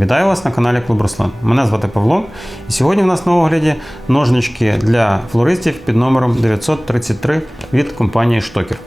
Вітаю вас на каналі Клуб Руслан. Мене звати Павло. І сьогодні в нас на огляді ножнички для флористів під номером 933 від компанії Штокер.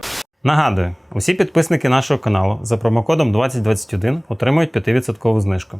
Нагадую, усі підписники нашого каналу за промокодом 2021 отримують 5% знижку.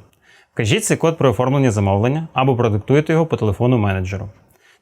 Вкажіть цей код при оформленні замовлення або продиктуйте його по телефону менеджеру.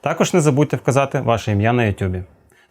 Також не забудьте вказати ваше ім'я на YouTube.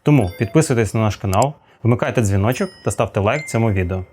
Тому підписуйтесь на наш канал, вмикайте дзвіночок та ставте лайк цьому відео.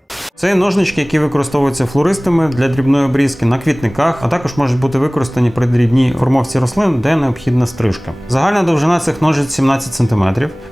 Це ножнички, які використовуються флористами для дрібної обрізки на квітниках, а також можуть бути використані при дрібній формовці рослин, де необхідна стрижка. Загальна довжина цих ножиць 17 см,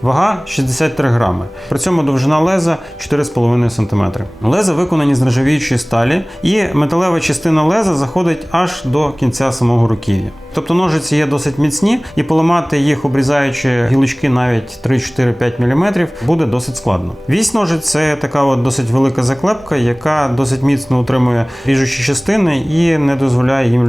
вага 63 грами. При цьому довжина леза 4,5 см. Леза виконані з нержавіючої сталі, і металева частина леза заходить аж до кінця самого руків'я. Тобто ножиці є досить міцні, і поламати їх, обрізаючи гілочки навіть 3-4-5 мм, буде досить складно. Вісь ножиць це така от досить велика заклепка, яка досить міцно утримує ріжучі частини і не дозволяє їм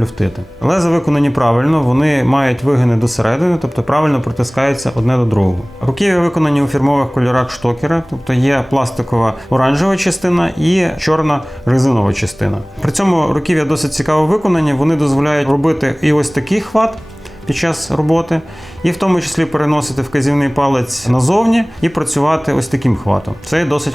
люфтити. Леза виконані правильно, вони мають вигини до середини, тобто правильно притискаються одне до другого. Руків'я виконані у фірмових кольорах штокера, тобто є пластикова оранжева частина і чорна резинова частина. При цьому руків'я досить цікаво виконані, вони дозволяють робити і ось такий хват. Під час роботи, і в тому числі переносити вказівний палець назовні і працювати ось таким хватом. Це досить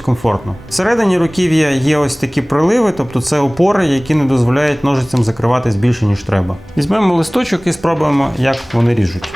комфортно. Всередині руків'я є ось такі приливи, тобто це опори, які не дозволяють ножицям закриватись більше, ніж треба. Візьмемо листочок і спробуємо, як вони ріжуть.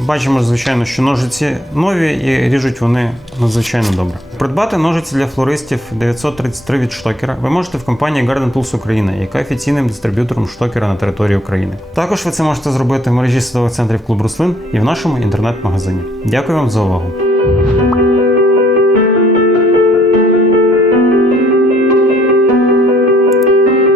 Бачимо, звичайно, що ножиці нові і ріжуть вони надзвичайно добре. Придбати ножиці для флористів 933 від штокера ви можете в компанії Garden Tools Україна, яка офіційним дистриб'ютором штокера на території України. Також ви це можете зробити в мережі садових центрів клуб Руслин і в нашому інтернет-магазині. Дякую вам за увагу.